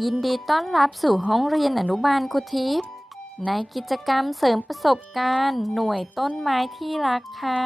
ยินดีต้อนรับสู่ห้องเรียนอนุบาลคุทิพย์ในกิจกรรมเสริมประสบการณ์ หน่วยต้นไม้ที่รักค่ะ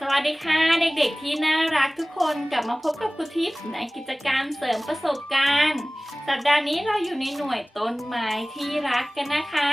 สวัสดีค่ะ เด็กๆที่น่ารักทุกคนกลับมาพบกับครูทิพย์ในกิจกรรมเสริมประสบการณ์ สัปดาห์นี้เราอยู่ในหน่วยต้นไม้ที่รักกันนะคะ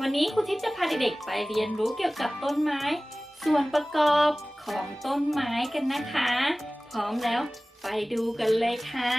วันนี้ครูทิพย์จะพาเด็กๆไปเรียนรู้เกี่ยวกับต้นไม้ ส่วนประกอบของต้นไม้กันนะคะพร้อมแล้ว ไปดูกันเลยค่ะ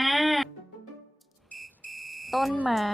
ต้นไม้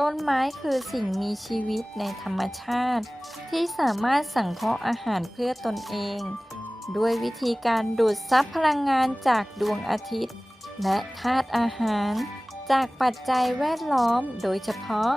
ต้นไม้คือสิ่งมีชีวิตในธรรมชาติ ที่สามารถสังเคราะห์อาหารเพื่อตนเอง ด้วยวิธีการดูดซับพลังงานจากดวงอาทิตย์ และธาตุอาหาร จากปัจจัยแวดล้อมโดยเฉพาะ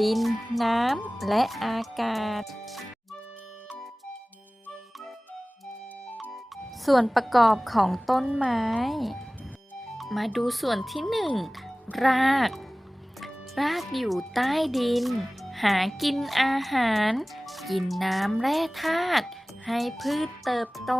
ดิน น้ำ และอากาศ ส่วนประกอบของต้นไม้ มาดูส่วนที่หนึ่งราก รากอยู่ใต้ดิน หากินอาหาร กินน้ำแร่ธาตุให้พืชเติบโต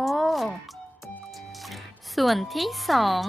ส่วนที่สอง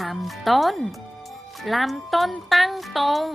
ลำต้น ลำต้นตั้งตรง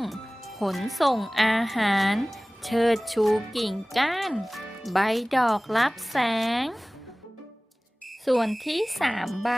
ขนส่งอาหาร เชิดชูกิ่งก้าน ใบดอกรับแสง ส่วนที่สามใบ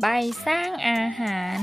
ใบสร้างอาหาร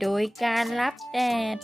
โดยการรับแดด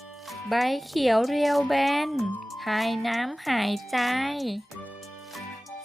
ใบเขียวเรียวแบนคายน้ำหายใจ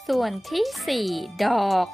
ส่วนที่สี่ดอก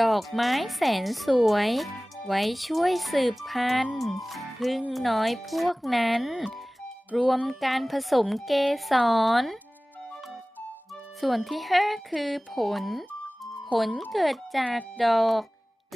ดอกไม้แสนสวย ไว้ช่วยสืบพันธุ์พึ่งน้อยพวกนั้น รวมการผสมเกสร ส่วนที่ห้าคือผล ผลเกิดจากดอก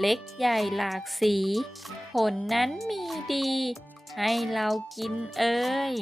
เล็กใหญ่หลากสี ผลนั้นมีดี ให้เรากินเอ่ย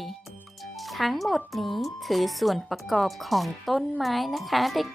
ทั้งหมดนี้คือส่วนประกอบของต้นไม้นะคะเด็ก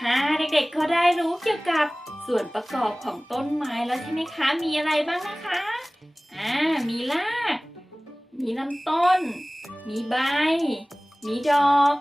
ค่ะเด็กๆ ก็ได้รู้เกี่ยวกับส่วนประกอบของต้นไม้แล้วใช่ไหมคะ มีอะไรบ้างนะคะ อ่า มีราก มีลำต้น มีใบ มีดอก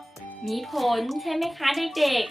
มีผลใช่ไหมคะเด็ก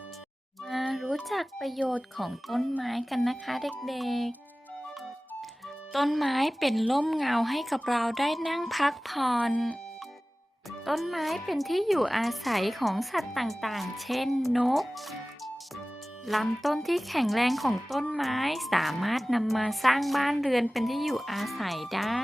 ๆ มารู้จักประโยชน์ของต้นไม้กันนะคะเด็กๆ ต้นไม้เป็นร่มเงาให้กับเราได้นั่งพักผ่อน ต้นไม้เป็นที่อยู่อาศัยของสัตว์ต่างๆ เช่นนก ลำต้นที่แข็งแรงของต้นไม้สามารถนำมาสร้างบ้านเรือนเป็นที่อยู่อาศัยได้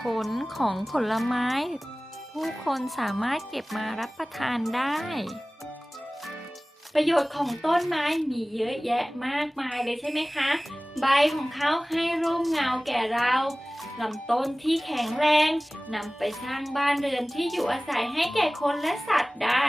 ผลของผลไม้ ผู้คนสามารถเก็บมารับประทานได้ ประโยชน์ของต้นไม้มีเยอะแยะมากมายเลยใช่ไหมคะ ใบของเขาให้ร่มเงาแก่เราลำต้นที่แข็งแรงนำไปสร้างบ้านเรือนที่อยู่อาศัยให้แก่คนและสัตว์ได้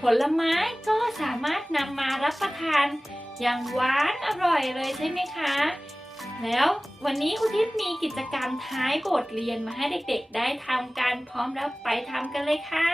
ผลไม้ก็สามารถนำมารับประทาน อย่างหวานอร่อยเลยใช่ไหมคะ แล้ววันนี้คุณทิพย์มีกิจกรรมท้ายบทเรียนมาให้เด็กๆ ได้ทำกันพร้อมแล้วไปทำกันเลยค่ะ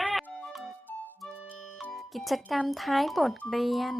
กิจกรรมท้ายบทเรียน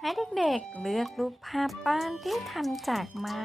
ให้เด็กๆ เลือกรูปภาพบ้านที่ทำจากไม้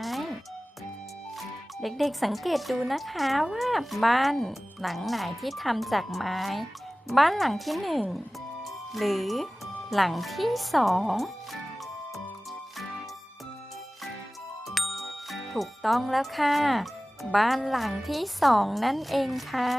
เด็กๆสังเกตดูนะคะว่าบ้านหลังไหนที่ทำจากไม้ บ้านหลังที่ 1 หรือหลังที่ 2 ถูกต้องแล้วค่ะ บ้านหลังที่สองนั่นเองค่ะ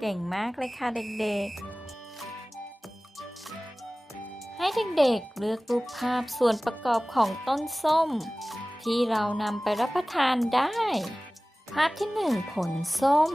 เก่งมากเลยค่ะเด็กๆ ให้เด็กๆเลือกรูปภาพส่วนประกอบของต้นส้ม ที่เรานำไปรับประทานได้ ภาพที่ 1 ผลส้ม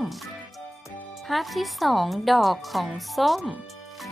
ภาพที่ 2 ดอกของส้ม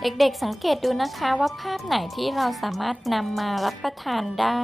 เด็กๆ สังเกตดูนะคะว่าภาพไหนที่เราสามารถนำมารับประทานได้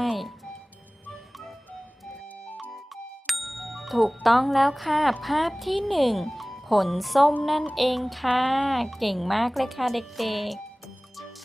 ถูกต้องแล้วค่ะ ภาพที่ 1 ผลส้มนั่นเองค่ะ เก่งมากเลยค่ะเด็ก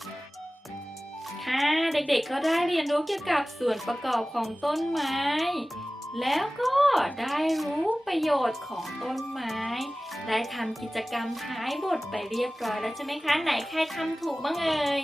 ๆ ค่ะเด็กๆก็ได้เรียนรู้เกี่ยวกับส่วนประกอบของต้นไม้ แล้วก็ได้รู้ประโยชน์ของต้นไม้ ได้ทำกิจกรรมท้ายบทไปเรียบร้อยแล้วใช่ไหมคะ ไหนใครทำถูกบ้างเอ่ย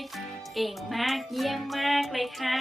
เก่งมากเยี่ยมมาก เลยค่ะ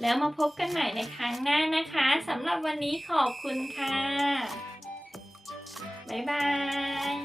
แล้วมาพบกันใหม่ในครั้งหน้านะคะสำหรับวันนี้ขอบคุณค่ะ บ๊ายบาย